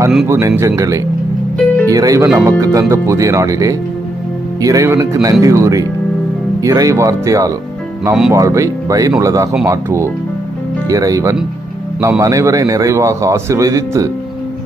அன்பு நெஞ்சங்களே இறைவன் நமக்கு தந்த புதிய நாளிலே இறைவனுக்கு நன்றி கூறி இறை வார்த்தையால் நம் வாழ்வை பயனுள்ளதாக மாற்றுவோம். இறைவன் நம் அனைவரை நிறைவாக ஆசிர்வதித்து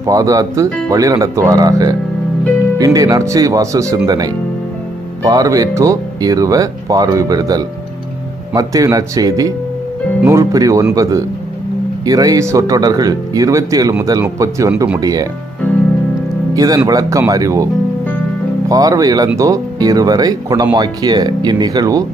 பாதுகாத்து வழிநடத்துவாராக. இன்றைய நற்செய் வாசு சிந்தனை பார்வையற்றோ இருவ பார்வை பெறுதல். மத்திய நற்செய்தி நூல் பிரி ஒன்பது. இறை சொற்றொடர்கள் இருபத்தி ஏழு முதல் முப்பத்தி ஒன்று முடிய இதன் விளக்கம் அறிவோம் பார்வை இழந்தோ இருவரை குணமாக்கிய இந்நிகழ்வு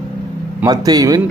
மத்தேயுவின்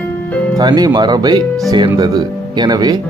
தனி மரபை சேர்ந்தது. எனவே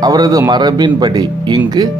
அவரது மரபின்படி இங்கு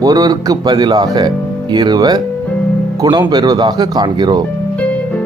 ஒருவருக்கு பதிலாக இருவர் குணம் பெறுவதாக காண்கிறோம்.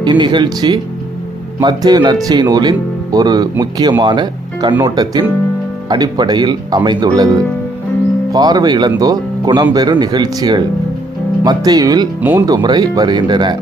இந்நிகழ்ச்சி மத்திய நற்செய் நூலின் ஒரு முக்கியமான கண்ணோட்டத்தின் அடிப்படையில் அமைந்துள்ளது. பார்வை இழந்தோர் குணம்பெறும் நிகழ்ச்சிகள் மத்தியில் மூன்று முறை வருகின்றன.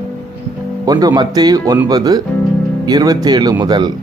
ஒன்று மத்திய ஒன்பது இருபத்தி ஏழு முதல்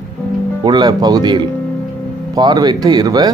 உள்ள பகுதியில் பார்வையற்ற இருவ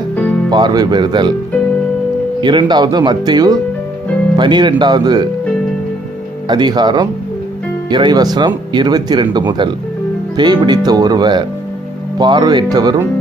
பார்வை பெறுதல். இரண்டாவது மத்தியு பனிரெண்டாவது அதிகாரம் இறைவசனம் இருபத்தி ரெண்டு முதல் பேய் பிடித்த ஒருவர் பார்வையற்றவரும்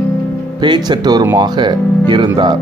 பேச்சற்றோருமாக இருந்தார்.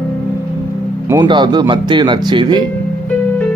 மூன்றாவது மத்திய நற்செய்தி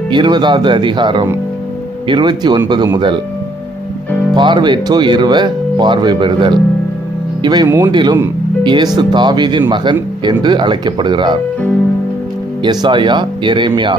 இருபதாவது அதிகாரம் இருபத்தி ஒன்பது முதல். பார்வையற்றோ இருவ பார்வை பெறுதல். இவை மூன்றிலும் இயேசு தாவீதின் மகன் என்று அழைக்கப்படுகிறார். எசாயா எரேமியா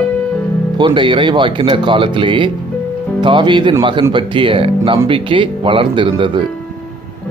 போன்ற இறைவாக்கினர் காலத்திலேயே தாவீதின் மகன் பற்றிய நம்பிக்கை வளர்ந்திருந்தது.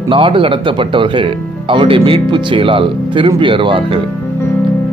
நாடு கடத்தப்பட்டவர்கள் அவருடைய மீட்புச் செயலால் திரும்பி வருவார்கள்.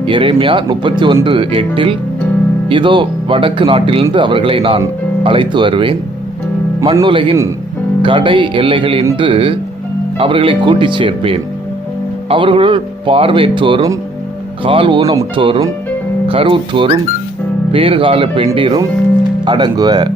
எரேமியா முப்பத்தி ஒன்று எட்டில் இதோ வடக்கு நாட்டிலிருந்து அவர்களை நான் அழைத்து வருவேன். மண்ணுலகின் கடை எல்லைகள் என்று அவர்களை கூட்டி சேர்ப்பேன். அவர்கள் பார்வையற்றோரும் கால் ஊனமுற்றோரும் கருவுற்றோரும் பேறுகால பெண்டிரும் அடங்குவர்.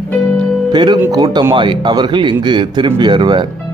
பெருங்கூட்டமாய் அவர்கள் இங்கு திரும்பி வருவர்.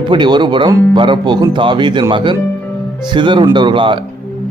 இப்படி ஒருபுறம் வரப்போகும் தாவீதின் மகன் சிதறுண்டவர்களா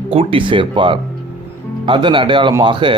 கூட்டி சேர்ப்பார். அதன் அடையாளமாக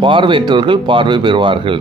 பார்வையற்றவர்கள் பார்வை பெறுவார்கள்.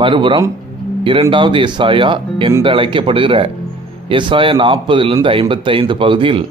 மறுபுறம் இரண்டாவது எஸ்ஆயா என்று அழைக்கப்படுகிற எஸ்ஆயா நாற்பதிலிருந்து ஐம்பத்தைந்து பகுதியில்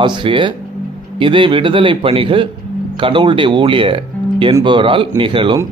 ஆசிரியர் இதே விடுதலை பணிகள் கடவுளுடைய ஊழியர் என்பவரால் நிகழும்.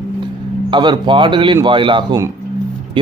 அவர் பாடுகளின் வாயிலாகவும்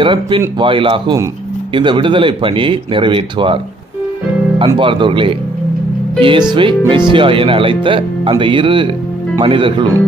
இறப்பின் வாயிலாகவும் இந்த விடுதலை பணியை நிறைவேற்றுவார். அன்பார்ந்தவர்களே இயேசுவை மெஸ்ஸியா என அழைத்த அந்த இரு மனிதர்களும்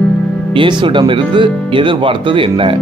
இயேசுவிடமிருந்து எதிர்பார்த்தது என்ன?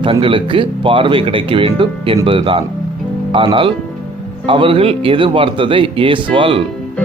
தங்களுக்கு பார்வை கிடைக்க வேண்டும் என்பதுதான். ஆனால் அவர்கள் எதிர்பார்த்ததை இயேசுவால்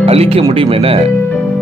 அளிக்க முடியும் என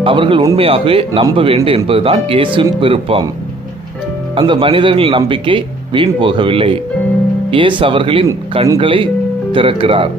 அவர்கள் உண்மையாகவே நம்ப வேண்டும் என்பதுதான் இயேசுவின் விருப்பம். அந்த மனிதர்களின் நம்பிக்கை வீண் போகவில்லை. இயேசு அவர்களின் கண்களை திறக்கிறார்.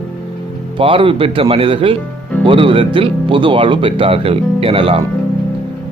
பார்வை பெற்ற மனிதர்கள் ஒரு விதத்தில் பொது வாழ்வு பெற்றார்கள் எனலாம்.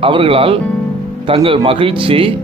அவர்களால் தங்கள் மகிழ்ச்சியை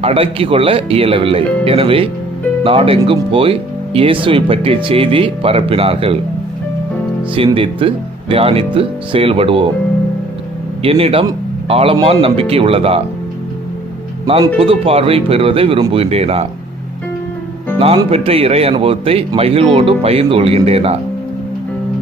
அடக்கிக் கொள்ள இயலவில்லை. எனவே நாடெங்கும் போய் இயேசுவை பற்றிய செய்தி பரப்பினார்கள். சிந்தித்து தியானித்து செயல்படுவோம். என்னிடம் ஆழமான நம்பிக்கை உள்ளதா? நான் புது பார்வை பெறுவதை விரும்புகின்றேனா? நான் பெற்ற இறை அனுபவத்தை மகிழ்வோடு பகிர்ந்து கொள்கின்றேனா?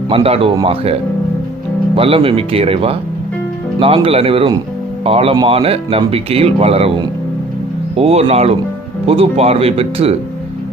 மன்றாடுவோமாக. வல்லமை மிக்க இறைவா நாங்கள் அனைவரும் ஆழமான நம்பிக்கையில் வளரவும். ஒவ்வொரு நாளும் புது பார்வை பெற்று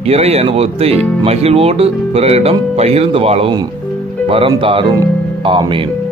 இறை அனுபவத்தை மகிழ்வோடு பிறரிடம் பகிர்ந்து வாழவும். வரம் தாரும். ஆமேன்.